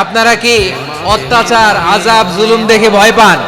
আপনারা কি অত্যাচার আজাব জুলুম দেখে ভয় পান?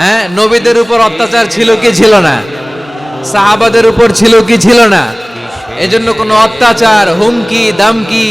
হ্যাঁ নবীদের উপর অত্যাচার ছিল কি ছিল না? সাহাবাদের উপর ছিল কি ছিল না? এজন্য কোনো অত্যাচার, হুমকি, দামকি,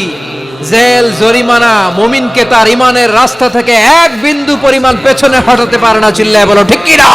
জেল, জরিমানা, মুমিনকে তার ইমানের রাস্তা থেকে এক বিন্দু পরিমাণ পেছনে হটাতে পারে না, চিল্লায় বলো, ঠিক কি না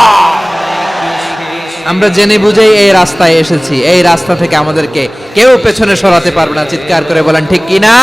আমরা জেনে বুঝেই এই রাস্তায় এসেছি। এই রাস্তা থেকে আমাদেরকে কেউ পেছনে সরাতে পারবে না, চিৎকার করে বলেন, ঠিক কি না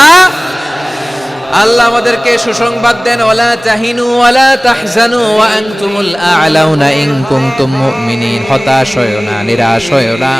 আল্লাহ আমাদেরকে সুসংবাদ দেন, ওয়ালা তাহিনু ওয়ালা তাহজানু ওয়া আনতুমুল আ'লাউনা ইন কুনতুম মুমিনিন। হতাশ হয়ো না নিরাশ হয়ো না।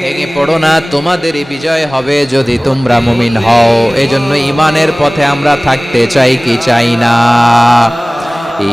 ভেঙে পড়ো না, তোমাদেরই বিজয় হবে যদি তোমরা মুমিন হও। এজন্য ইমানের পথে আমরা থাকতে চাই কি চাই না।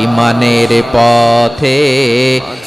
ইমানের পথে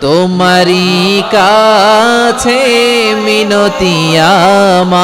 তোমারই কাছে মিনতি আমার।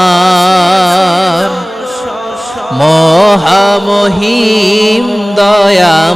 মহামহিম দয়াময়,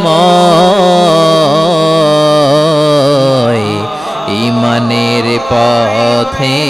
ইমানের পথে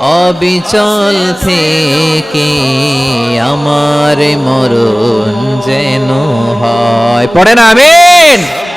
অবিচল থেকে আমার মরণ যেন হয়। পড়ে না, আমিন।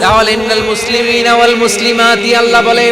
তাহলে ইন্নাল মুসলিমিন ওয়াল মুসলিমাতি, আল্লাহ বলে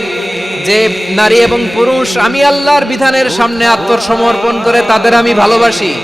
যে নারী এবং পুরুষ, আমি আল্লাহর বিধানের সামনে আত্মসমর্পণ করে তাদের আমি ভালোবাসি।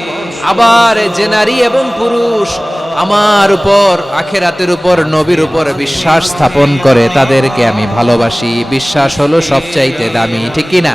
আবার যে নারী এবং পুরুষ আমার উপর, আখেরাতের উপর, নবীর উপর বিশ্বাস স্থাপন করে তাদেরকে আমি ভালোবাসি। বিশ্বাস হলো সবচাইতে দামি, ঠিক কি না?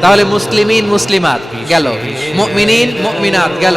তাহলে মুসলিমিন, মুসলিমাত গেল, মুমিনিন, মুমিনাত গেল।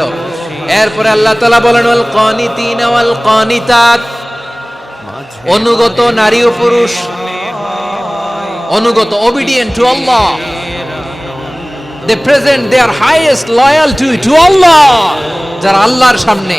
এরপরে আল্লাহ তাআলা বলেন, ওয়াল কানিতিন, ওয়াল কানিতাত। অনুগত নারী ও পুরুষ, অনুগত obedient to Allah. They present their highest loyalty to Allah, যারা আল্লাহর সামনে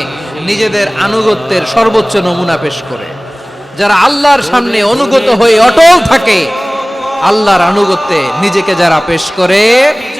নিজেদের আনুগত্যের সর্বোচ্চ নমুনা পেশ করে। যারা আল্লাহর সামনে অনুগত হয়ে অটল থাকে, আল্লাহর আনুগত্যে নিজেকে যারা পেশ করে,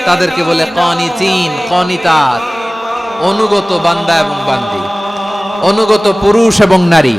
তাদেরকে বলে কনিতিন, কনিতাত, অনুগত বান্দা এবং বান্দি, অনুগত পুরুষ এবং নারী।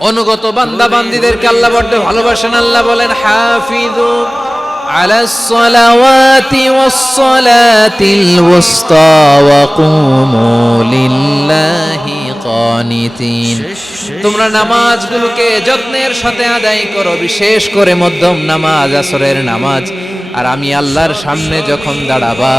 অনুগত বান্দা বান্দিদেরকে আল্লাহ বড্ড ভালোবাসেন আল্লাহ বলেন হাফিজু على الصلوات والصلاة الوسطى وقوموا لله قانتين তোমরা নামাজগুলোকে যত্নের সাথে আদায় করো বিশেষ করে মধ্যম নামাজ আসরের নামাজ আর আমি আল্লাহর সামনে যখন দাঁড়াবা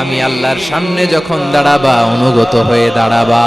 আমি আল্লাহর সামনে যখন দাঁড়াবা অনুগত হয়ে দাঁড়াবা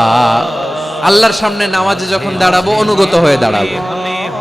আল্লাহর সামনে নামাজে যখন দাঁড়াবো অনুগত হয়ে দাঁড়াবো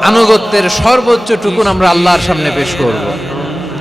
আনুগত্যের সর্বোচ্চ টুকুন আমরা আল্লাহর সামনে পেশ করব।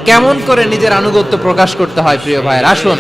কেমন করে নিজের আনুগত্য প্রকাশ করতে হয় প্রিয় ভাইয়ের আসুন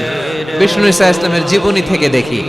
বিষ্ণু ইসা ইসলামের জীবনী থেকে দেখি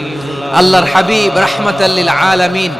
আল্লাহর হাবিব রাহমাত আলামিন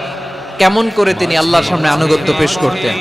কেমন করে তিনি আল্লাহর সামনে আনুগত্য পেশ করতেন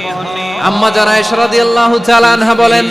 আম্মা জানা ইশরাদি আল্লাহ আনহা বলেন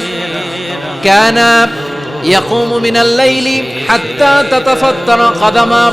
كان يقوم من الليل حتى تتفطر قدمه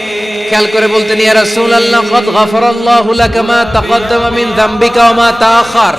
খেয়াল করে বলতেন, ইয়া রাসূলুল্লাহ, কদ গাফারাল্লাহু লাকা মা তাকদ্দামা মিন যামবিকা ওয়া মা তাআখার।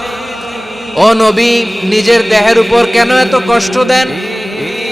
ও নবী, নিজের দেহের উপর কেন এত কষ্ট দেন?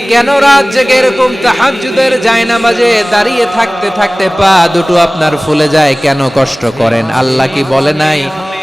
কেন রাত জেগে এরকম তাহাজ্জুদের জায়নামাজে দাঁড়িয়ে থাকতে থাকতে পা দুটো আপনার ফুলে যায়? কেন কষ্ট করেন? আল্লাহ কি বলে নাই?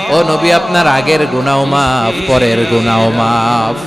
ও নবী, আপনার আগের গুনাও মাফ, পরের গুনাও মাফ।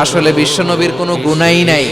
আসলে বিশ্ব নবীর কোনো গুনাই নাই।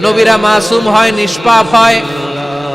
নবীরা মাসুম হয়, নিষ্পাপ হয়।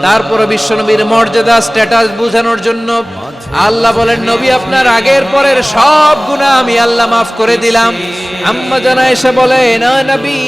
তারপরে বিশ্বনবীর মর্যাদা স্ট্যাটাস বোঝানোর জন্য আল্লাহ বলেন, নবী, আপনার আগের পরের সব গুনাহ আমি আল্লাহ মাফ করে দিলাম। আম্মা জানা এসে বলে, না নবী,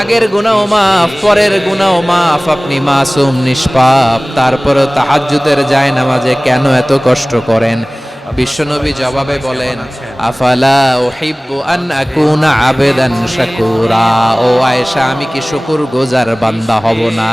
আগের গুনাও মাফ, পরের গুনাও মাফ, আপনি মাসুম, নিষ্পাপ, তারপরে তাহাজ্জুদের যায় নামাজে কেন এত কষ্ট করেন? বিশ্বনবী জবাবে বলেন, আফালা উহিব্বু আন আকুনা আবেদান শাকুরা। ও আয়েশা, আমি কি শুকুর গোজার বান্দা হব না?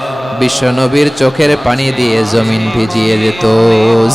বিশ্বনবীর চোখের পানি দিয়ে জমিন ভিজিয়ে দিত।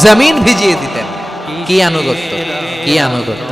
জমিন ভিজিয়ে দিতেন। কি আনুগত্য? কি আনুগত্য?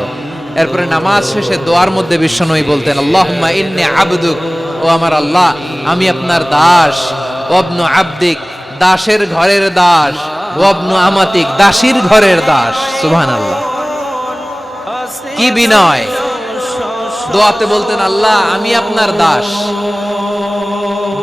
এরপরে নামাজ শেষে দোয়ার মধ্যে বিশ্বনবী বলতেন, আল্লাহুম্মা ইন্নী আবদুক, ও আমার আল্লাহ, আমি আপনার দাস। অবনু আবদিক, দাসের ঘরের দাস। অবনু আমাতিক, দাসীর ঘরের দাস। সুবহানাল্লাহ। কি বিনয়? দোয়াতে বলতেন, আল্লাহ, আমি আপনার দাস।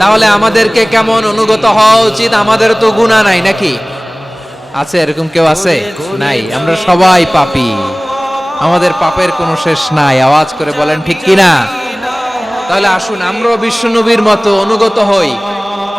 তাহলে আমাদেরকে কেমন অনুগত হওয়া উচিত? আমাদের তো গুণা নাই নাকি? আছে, এরকম কেউ আছে? নাই, আমরা সবাই পাপি। আমাদের পাপের কোনো শেষ নাই। আওয়াজ করে বলেন, ঠিক কিনা? তাহলে আসুন, আমরাও বিশ্বনবীর মতো অনুগত হই।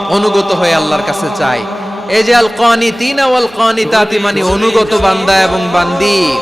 অনুগত হয়ে আল্লাহর কাছে চাই। এই যে আল কানিতিন ওয়াল কানিতাতি মানে অনুগত বান্দা এবং বান্দি।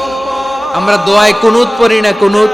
আমরা দোয়ায় কুনুত পড়ি না, কুনুত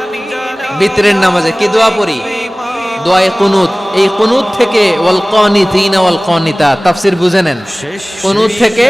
বিতরের নামাজে। কি দোয়া পড়ি? দোয়ায় কুনুত। এই কুনুত থেকে ওয়াল কানিতিন ওয়াল কানিতাত। তাফসীর বুঝে নেন। কুনুত থেকে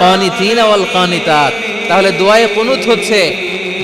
কানিতিন ওয়াল কানিতাত। তাহলে দোয়ায় কুনুত হচ্ছে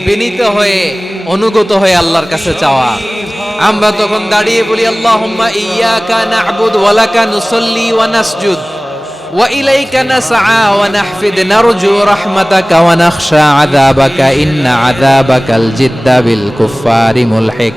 বিনীত হয়ে, অনুগত হয়ে আল্লাহর কাছে চাওয়া। আমরা তখন দাঁড়িয়ে বলি, আল্লাহুম্মা ইয়্যাকা না'বুদু ওয়া লাকা নুসাল্লি ওয়া নাসজুদ। ওয়া ইলাইকা নাসআ ওয়া নাহফিদ। নারজু রাহমাতাকা ওয়া নাখশা আযাবাকা। ইন্না আযাবাকাল জিদ্দা বিল কুফফারি মুলহিক।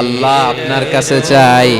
আল্লাহ আপনার কাছে চাই,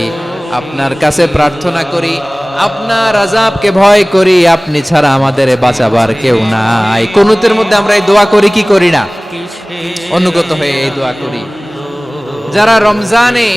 আপনার কাছে প্রার্থনা করি, আপনার আজাবকে ভয় করি, আপনি ছাড়া আমাদের বাঁচাবার কেউ নাই। কুনুতের মধ্যে আমরা এই দোয়া করি, কি করি না? অনুগত হয়ে এই দোয়া করি। যারা রমজানে,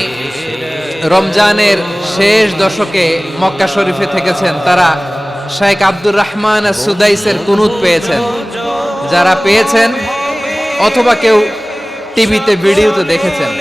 রমজানের শেষ দশকে মক্কা শরীফে থেকেছেন, তারা শেখ আব্দুর রহমান সুদাইসের কুনুত পেয়েছেন। যারা পেয়েছেন, অথবা কেউ টিভিতে, ভিডিওতে দেখেছেন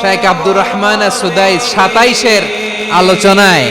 শেখ আব্দুর রহমান সুদাই সাতাইশের আলোচনায়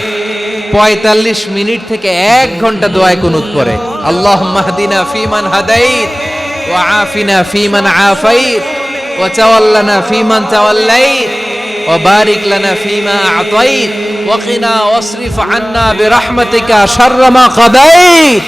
পঁয়তাল্লিশ মিনিট থেকে এক ঘণ্টা দোয়ায় কুনুত করে আল্লাহ মাহদিনা ফিমান হাদাইত ও আফিনা ফিমান আফাইত ওয়া চাওয়াল্লানা ফিমান চাওয়াল্লাইত ও বারিক লানা ফিমা আতাইত ওয়া কিনা আন্না বিরাহমাতিকা শাররা মা কাদাইত।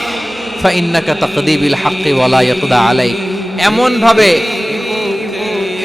ফাইন্নাকা তাকদিবিল হাক্কি ওয়া ইয়াকদা আলাইক। এমন ভাবে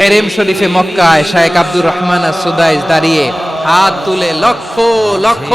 হেরেম শরীফে মক্কায় শায়েক আব্দুর রহমান সুদাইস দাঁড়িয়ে হাত তুলে লক্ষ লক্ষ।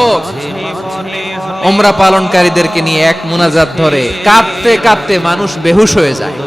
ওমরা পালনকারীদেরকে নিয়ে এক মুনাজাত ধরে কাঁদতে কাঁদতে মানুষ বেহুশ হয়ে যায়।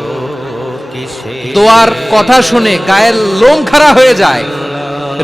দোয়ার কথা শুনে গায়ের লোম খাড়া হয়ে যায়,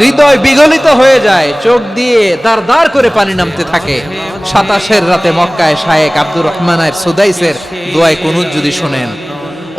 হৃদয় বিগলিত হয়ে যায়, চোখ দিয়ে দার দার করে পানি নামতে থাকে। সাতাশের রাতে মক্কায় শায়েক আব্দুর রহমানের সুদাইসের দোয়ায় কুনুত যদি শোনেন,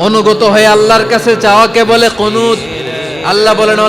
অনুগত হয়ে আল্লাহর কাছে চাওয়াকে বলে কুনুত। আল্লাহ বলেন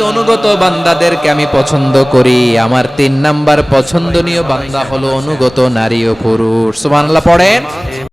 অনুগত বান্দাদেরকে আমি পছন্দ করি। আমার তিন নাম্বার পছন্দনীয় বান্দা হলো অনুগত নারী ও পুরুষ। সুবহানাল্লাহ, পড়েন?